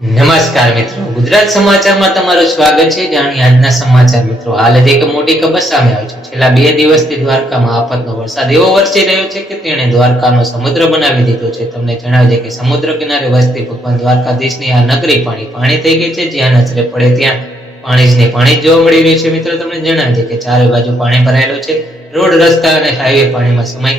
નમસ્કાર મિત્રો. ગુજરાત સમાચારમાં તમારું સ્વાગત છે. જાણીએ આજના સમાચાર મિત્રો. હાલ જ એક મોટી ખબર સામે આવી છે. છેલ્લા બે દિવસથી દ્વારકામાં આફતનો વરસાદ એવો વરસી રહ્યો છે કે તેણે દ્વારકાનો સમુદ્ર બનાવી દીધો છે. તમને જણાવી દે કે સમુદ્ર કિનારે વસતી ભગવાન દ્વારકાધીશની આ નગરી પાણી પાણી થઈ ગઈ છે. જ્યાં નજરે પડે ત્યાં પાણી જ ને પાણી જોવા મળી રહ્યું છે. મિત્રો, તમને જણાવી દે કે ચારે બાજુ પાણી ભરાયેલું છે. રોડ, રસ્તા અને હાઈવે પાણીમાં સમાઈ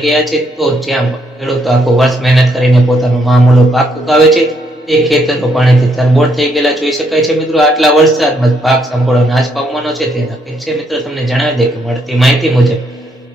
ગયા છે. તો જ્યાં ખેડૂતો આખો વર્ષ મહેનત કરીને પોતાનો મામૂલો પાક ઉગાવે છે તે ખેતરો પાણીથી તરબોળ થઈ ગયેલા જોઈ શકાય છે મિત્રો. આટલા વરસાદમાં પાક સંપૂર્ણ નાશ પામવાનો છે તે નક્કી છે. મિત્રો, તમને જણાવી દે કે મળતી માહિતી મુજબ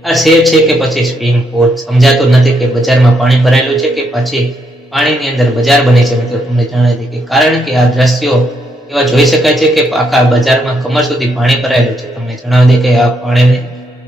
આ શેર છે કે પછી સ્વિંગ પોર્ટ સમજાતું નથી કે બજારમાં પાણી ભરાયેલું છે કે પછી પાણીની અંદર બજાર બને છે? મિત્રો, તમને જણાવી દે કે કારણ કે આ દ્રશ્યો એવા જોઈ શકાય છે કે આખા બજારમાં કમર સુધી પાણી ભરાયેલું છે. તમને જણાવી દે કે આ પાણીને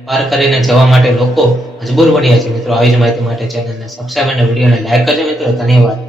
પાર કરીને જવા માટે લોકો મજબૂર બન્યા છે. મિત્રો, આવી જ માહિતી માટે ચેનલને સબસ્ક્રાઈબ અને વિડીયોને લાઈક કરજો. મિત્રો, ધન્યવાદ.